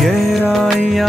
गहराइया,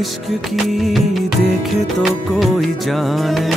इश्क की देखे तो कोई जाने।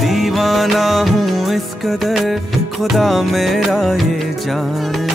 दीवाना हूँ इस कदर, खुदा मेरा ये जाने।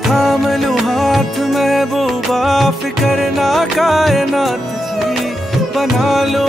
थाम लू हाथ में, वो बाफ करना कायनात की। बना लो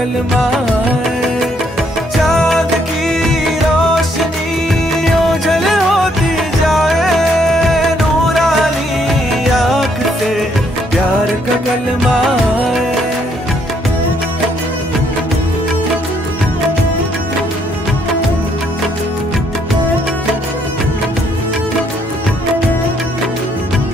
प्यार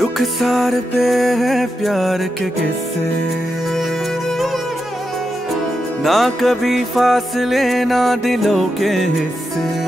रुखसार पे है प्यार के किस्से। ना कभी फासले, ना दिलों के हिस्से।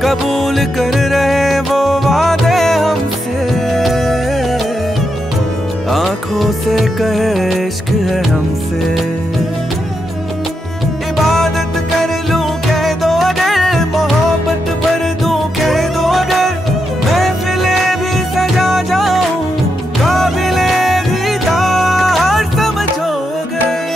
कबूल कर रहे वो वादे हमसे। आँखों से कहे इश्क है हमसे।